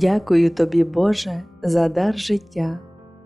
Дякую тобі, Боже, за дар життя,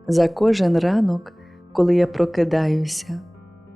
за кожен ранок, коли я прокидаюся,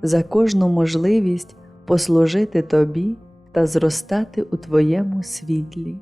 за кожну можливість послужити Тобі та зростати у Твоєму світлі.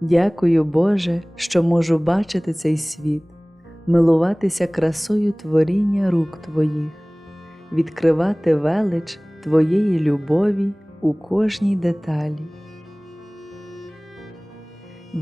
Дякую, Боже, що можу бачити цей світ, милуватися красою творіння рук Твоїх, відкривати велич Твоєї любові у кожній деталі.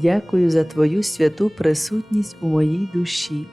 Дякую за Твою святу присутність у моїй душі.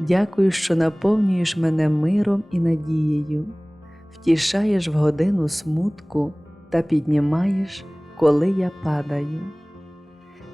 Дякую, що наповнюєш мене миром і надією, втішаєш в годину смутку та піднімаєш, коли я падаю.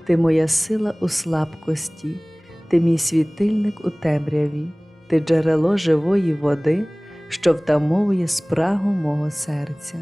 Ти моя сила у слабкості, ти мій світильник у темряві, ти джерело живої води, що втамовує спрагу мого серця.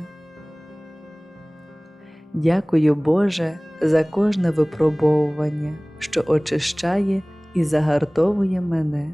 Дякую, Боже, за кожне випробовування, що очищає і загартовує мене,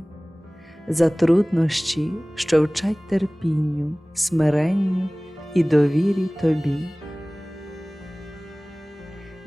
за труднощі, що вчать терпінню, смиренню і довірі Тобі.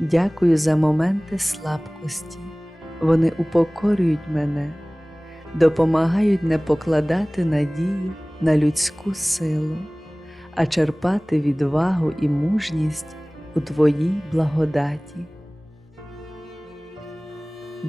Дякую за моменти слабкості, вони упокорюють мене, допомагають не покладати надію на людську силу, а черпати відвагу і мужність у Твоїй благодаті.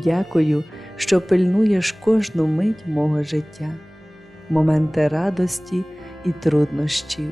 Дякую, що пильнуєш кожну мить мого життя, моменти радості і труднощів,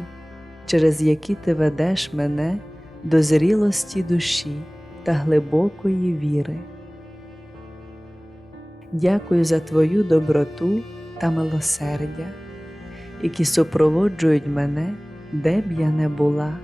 через які ти ведеш мене до зрілості душі та глибокої віри. Дякую за Твою доброту та милосердя, які супроводжують мене, де б я не була.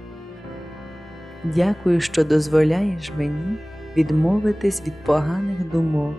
Дякую, що дозволяєш мені відмовитись від поганих думок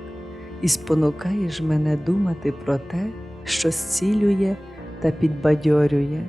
і спонукаєш мене думати про те, що зцілює та підбадьорює.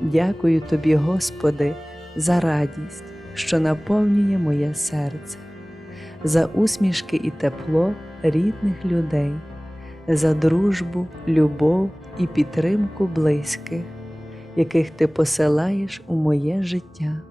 Дякую тобі, Господи, за радість, що наповнює моє серце, за усмішки і тепло рідних людей, за дружбу, любов і підтримку близьких, яких ти посилаєш у моє життя.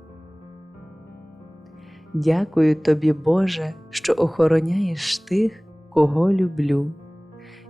Дякую тобі, Боже, що охороняєш тих, кого люблю,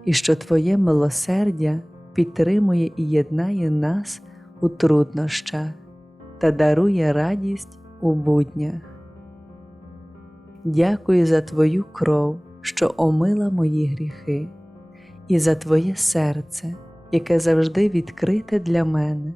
і що Твоє милосердя підтримує і єднає нас у труднощах та дарує радість у буднях. Дякую за Твою кров, що омила мої гріхи, і за Твоє серце, яке завжди відкрите для мене,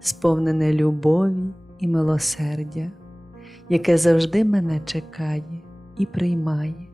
сповнене любові і милосердя яке завжди мене чекає і приймає.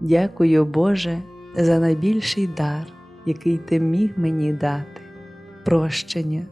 Дякую, Боже, за найбільший дар, який Ти міг мені дати, прощення,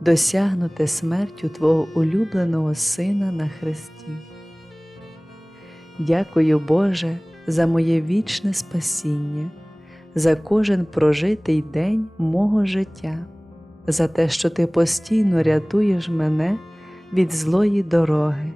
досягнуте смертю Твого улюбленого Сина на Христі. Дякую, Боже, за моє вічне спасіння, за кожен прожитий день мого життя, за те, що Ти постійно рятуєш мене від злої дороги,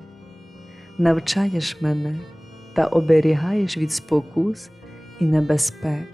навчаєш мене та оберігаєш від спокус і небезпек.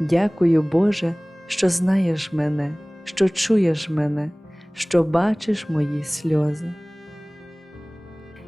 Дякую, Боже, що знаєш мене, що чуєш мене, що бачиш мої сльози.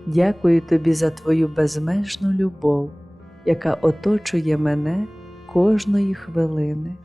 Дякую тобі за Твою безмежну любов, яка оточує мене кожної хвилини.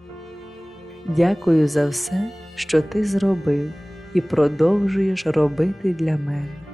Дякую за все, що ти зробив і продовжуєш робити для мене.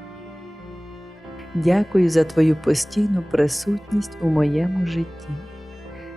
Дякую за Твою постійну присутність у моєму житті,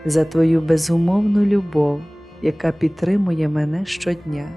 за Твою безумовну любов, яка підтримує мене щодня,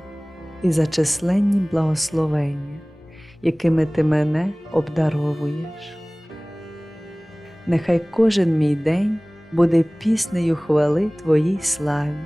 і за численні благословення, якими Ти мене обдаровуєш. Нехай кожен мій день буде піснею хвали Твоїй славі,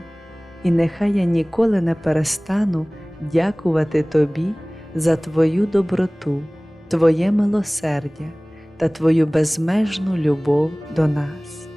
і нехай я ніколи не перестану дякувати Тобі за Твою доброту, Твоє милосердя та Твою безмежну любов до нас.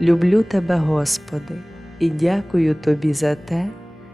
Люблю Тебе, Господи, і дякую Тобі за те,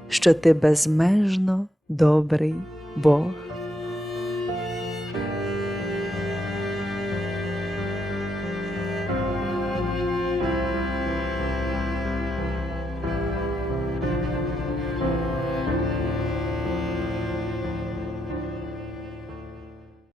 що Ти безмежно добрий Бог.